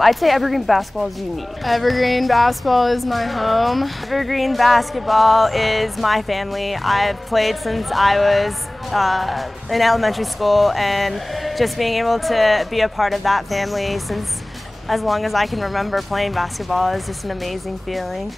I'd say Evergreen basketball is unique. Evergreen basketball is my home. Evergreen basketball is my family. I've played since I was uh, in elementary school and just being able to be a part of that family since as long as I can remember playing basketball is just an amazing feeling.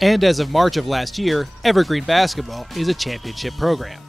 And as of March of last year, Evergreen Basketball is a championship program.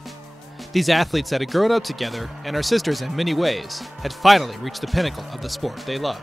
These athletes that had grown up together and are sisters in many ways had finally reached the pinnacle of the sport they love.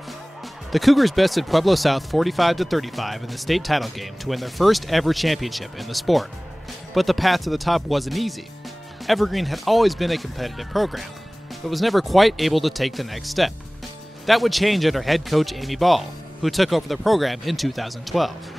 The Cougars bested Pueblo South 45 to 35 in the state title game to win their first ever championship in the sport. But the path to the top wasn't easy. Evergreen had always been a competitive program, but was never quite able to take the next step. That would change under head coach Amy Ball, who took over the program in 2012.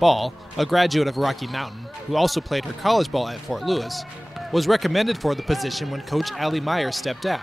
Ball, a graduate of Rocky Mountain, who also played her college ball at Fort Lewis, was recommended for the position when coach Allie Meyer stepped down.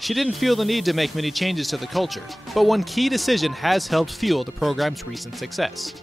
She didn't feel the need to make many changes to the culture, but one key decision has helped fuel the program's recent success.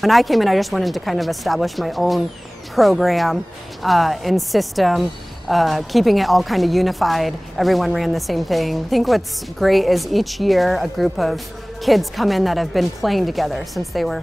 When I came in, I just wanted to kind of establish my own program uh, and system, uh, keeping it all kind of unified. Everyone ran the same thing. I think what's great is each year a group of kids come in that have been playing together since they were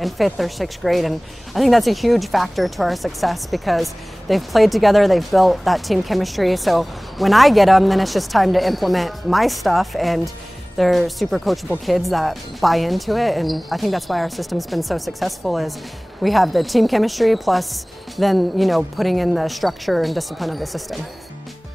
in fifth or sixth grade. And I think that's a huge factor to our success because they've played together, they've built that team chemistry. So when I get them, then it's just time to implement my stuff and they're super coachable kids that buy into it and I think that's why our system's been so successful is we have the team chemistry plus then you know putting in the structure and discipline of the system.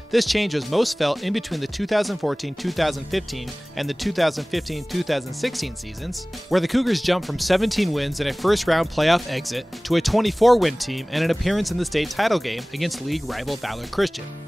This change was most felt in between the 2014-2015 and the 2015-2016 seasons, where the Cougars jumped from 17 wins and a first-round playoff exit to a 24-win team and an appearance in the state title game against league rival Valor Christian.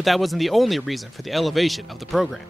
But that wasn't the only reason for the elevation of the program.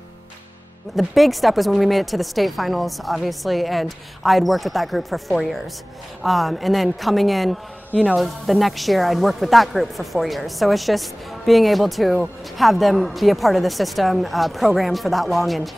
The big step was when we made it to the state finals, obviously, and I had worked with that group for four years. Um, and then coming in, you know, the next year I'd worked with that group for four years. So it's just being able to have them be a part of the system uh, program for that long and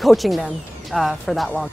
coaching them uh, for that long.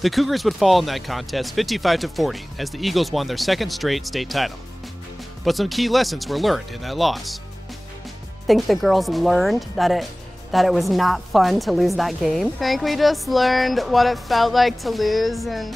The Cougars would fall in that contest 55 to 40 as the Eagles won their second straight state title. But some key lessons were learned in that loss. I think the girls learned that it that it was not fun to lose that game. I think we just learned what it felt like to lose and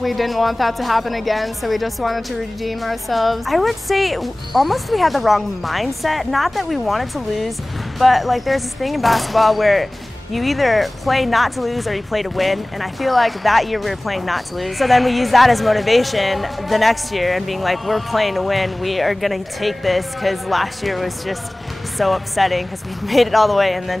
we didn't want that to happen again, so we just wanted to redeem ourselves. I would say almost we had the wrong mindset. Not that we wanted to lose, but like there's this thing in basketball where you either play not to lose or you play to win. And I feel like that year we were playing not to lose. So then we use that as motivation the next year and being like, we're playing to win. We are going to take this because last year was just so upsetting because we made it all the way and then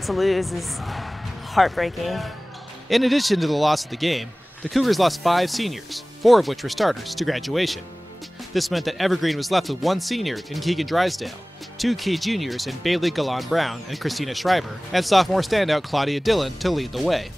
to lose is heartbreaking. In addition to the loss of the game, the Cougars lost five seniors, four of which were starters, to graduation. This meant that Evergreen was left with one senior in Keegan Drysdale, two key juniors in Bailey Galan Brown and Christina Schreiber, and sophomore standout Claudia Dillon to lead the way.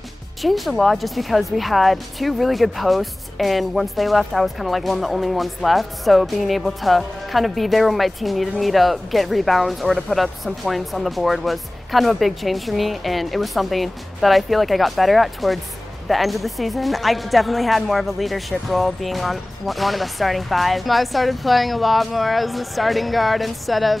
Changed a lot just because we had two really good posts and once they left I was kind of like one of the only ones left so being able to kind of be there when my team needed me to get rebounds or to put up some points on the board was kind of a big change for me and it was something that I feel like I got better at towards the end of the season. I definitely had more of a leadership role being on one of the starting five. I started playing a lot more as the starting guard instead of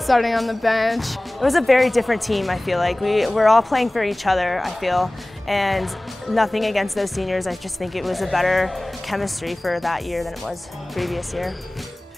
starting on the bench. It was a very different team, I feel like. We were all playing for each other, I feel, and nothing against those seniors. I just think it was a better chemistry for that year than it was previous year.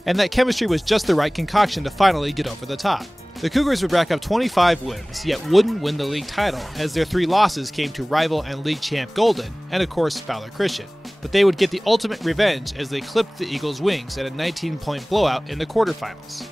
And that chemistry was just the right concoction to finally get over the top. The Cougars would rack up 25 wins, yet wouldn't win the league title, as their three losses came to rival and league champ Golden, and of course Valor Christian. But they would get the ultimate revenge as they clipped the Eagles' wings at a 19 point blowout in the quarterfinals.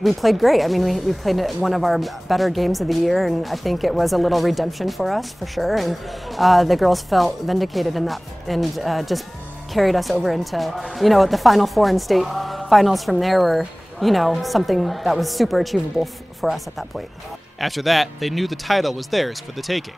We played great. I mean, we, we played one of our better games of the year, and I think it was a little redemption for us, for sure. And uh, the girls felt vindicated in that and uh, just carried us over into, you know, the Final Four and state finals from there were you know, something that was super achievable for us at that point. After that, they knew the title was theirs for the taking.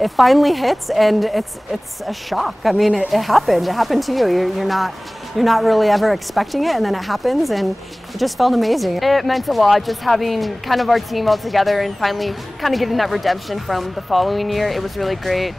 It finally hits, and it's it's a shock. I mean, it, it happened. It happened to you. You're, you're, not you're not really ever expecting it, and then it happens, and it just felt amazing. It meant a lot, just having kind of our team all together, and finally kind of getting that redemption from the following year. It was really great.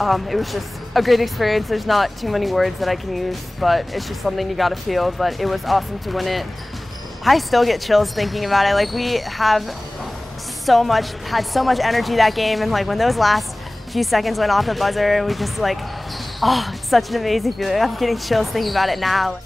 Um, it was just a great experience. There's not too many words that I can use, but it's just something you got to feel. But it was awesome to win it. I still get chills thinking about it. Like we have so much, had so much energy that game and like when those last few seconds went off the buzzer, and we just like, oh, it's such an amazing feeling. I'm getting chills thinking about it now.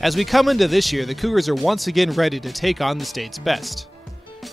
As we come into this year, the Cougars are once again ready to take on the state's best.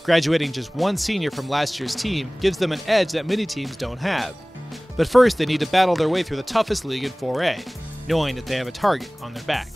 Graduating just one senior from last year's team gives them an edge that many teams don't have. But first, they need to battle their way through the toughest league in 4A, knowing that they have a target on their back.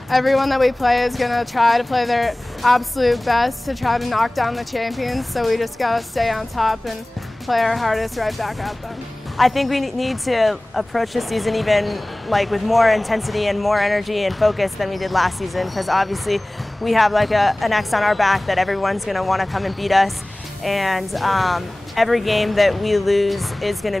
Everyone that we play is going to try to play their absolute best to try to knock down the champions, so we just got to stay on top and play our hardest right back at them. I think we need to approach this season even like with more intensity and more energy and focus than we did last season because obviously we have like a, an X on our back that everyone's going to want to come and beat us and um, every game that we lose is going to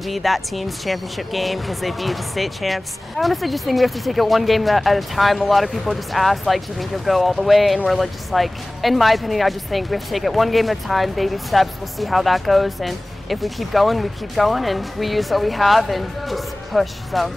be that team's championship game because they beat the state champs. I honestly just think we have to take it one game at a time. A lot of people just ask, like, do you think you'll go all the way? And we're like, just like, in my opinion, I just think we have to take it one game at a time, baby steps. We'll see how that goes. And if we keep going, we keep going, and we use what we have and just push. So.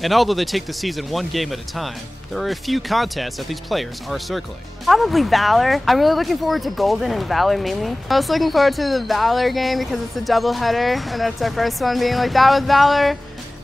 And although they take the season one game at a time, there are a few contests that these players are circling. Probably Valor. I'm really looking forward to Golden and Valor mainly. I was looking forward to the Valor game because it's a doubleheader, and it's our first one being like that with Valor,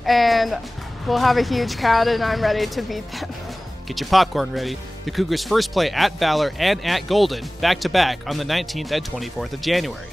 and we'll have a huge crowd, and I'm ready to beat them. Get your popcorn ready. The Cougars first play at Valor and at Golden back to back on the 19th and 24th of January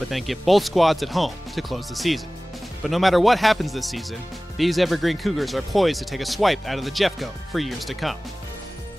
but then get both squads at home to close the season. But no matter what happens this season, these Evergreen Cougars are poised to take a swipe out of the Jeffco for years to come.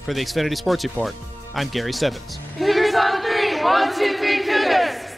For the Xfinity Sports Report, I'm Gary Stebbins. Cougars on three! One, two, three, Cougars!